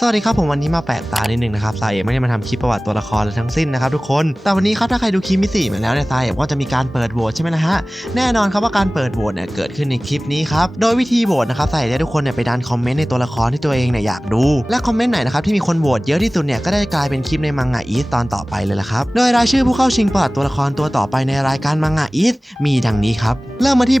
สวัสดีครับผมวันนี้มาแปลกตานิดนึงนะครับสายเอกไม่ได้มาทำคลิปประวัติตัวละครเลยทั้งสิ้นนะครับทุกคน แต่วันนี้ครับถ้าใครดูคลิปมิสี่มาแล้วเนี่ยสายเอกก็จะมีการเปิดโหวตใช่ไหมนะฮะแน่นอนครับว่าการเปิดโหวตเนี่ยเกิดขึ้นในคลิปนี้ครับโดยวิธีโหวตนะครับสายเอกจะให้ทุกคนเนี่ยไปดันคอมเมนต์ในตัวละครที่ตัวเองเนี่ยอยากดู และคอมเมนต์ไหนนะครับที่มีคนโหวตเยอะที่สุดเนี่ยก็ได้กลายเป็นคลิปในมังงะอีสตอนต่อไปเลยละครับโดยรายชื่อผู้เข้าชิงประวัติตัวละครตัวต่อไปในรายการมังงะอีสมีดังนี้ครับเริ่มมาที่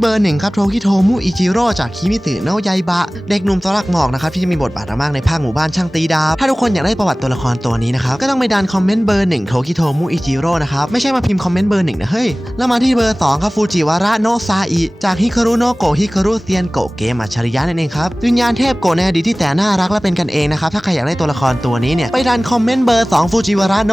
เบอร์หนึ่งครับโทคิโทมุอิจิโร่จากคิมิสึโนะยายบะเด็กหนุ่มสลักหมอกนะครับที่จะมีบทบาทมากในภาคหมู่บ้านช่างตีดาบ ถ้าทุกคนอยากได้ประวัติตัวละครตัวนี้นะครับ ก็ต้องไปดันคอมเมนต์เบอร์หนึ่งโทคิโทมุอิจิโร่นะครับ ไม่ใช่มาพิมพ์คอมเมนต์เบอร์หนึ่งนะเฮ้ย แล้วมาที่เบอร์สองครับฟูจิวาระโนซาอิจากฮิคารุโนโกะฮิคารุเซียนโกะเกมอัจฉริยะนั่นเองครับวิญญาณเทพโกะในอดีตที่แต่น่ารักและเป็นกันเองนะครับถ้าใครอยากได้ตัวละครตัวนี้เนี่ยไปดันคอมเมนต์เบอร์สองฟูจิวาระโน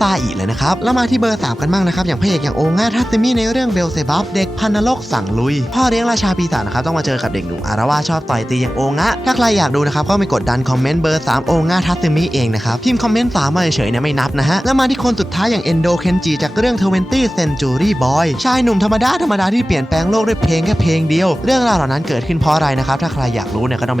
ซาอิเลยนะครับแล้วมาที่เบอร์สามกันบ้างนะครับอย่างพระเอกอย่างโองาทัตมิในเรื่องเบลเซบับเด็กพันนรกสั่งลุย พ่อเลี้ยงราชาปีศาจนะครับต้องมาเจอกับเด็กหนุ่มอารวาชอบต่อยตีอย่างโองะถ้าใครอยากดูนะครับก็ไปกดดันคอมเมนต์เบอร์3โองะทัตมิเองนะครับพิมคอมเมนต์3มาเฉยๆเนี่ยไม่นับนะฮะแล้วมาที่คนสุดท้ายอย่างเอนโดเคนจิจากเรื่อง 20 Century Boy ชายหนุ่มธรรมดาธรรมดาที่เปลี่ยนแปลงโลกด้วยเพลงแค่เพลงเดียว เรื่องราวเหล่านั้นเกิดขึ้นเพราะอะไรนะครับ ถ้าใครอยากรู้เนี่ยก็ต้องไ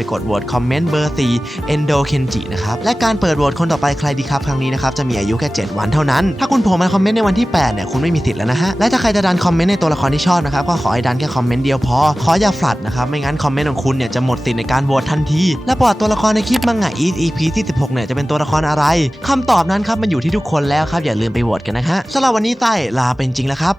ปกดโหวตคอมเมนต์เบอร์4เอนโดเคนจินะครับและการเปิดโหวตคนต่อไปใครดีครับครั้งนี้นะครับจะมีอายุแค่ 7 วันเท่านั้น ถ้าคุณโผล่มาคอมเมนต์ในวันที่ 8 เนี่ยคุณไม่มีสิทธิ์แล้วนะฮะและถ้าใครจะดันคอมเมนต์ในตัวละครที่ชอบนะครับก็ขอให้ดันแค่คอมเมนต์เดียวพอขออย่าฟลัดนะครับไม่งั้นคอมเมนต์ของคุณเนี่ยจะหมดสิทธิ์ในการโหวตทันทีและประวัติตัวละครในคลิปมังงะอี EP ที่ 16 เนี่ยจะเป็นตัวละครอะไรคำตอบนั้นครับมันอยู่ที่ทุกคนแล้วครับอย่าลืมไปโหวตกันนะฮะสำหรับวันนี้ใต้ลาเป็นจริงแล้วครับ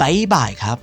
บ๊ายบายครับ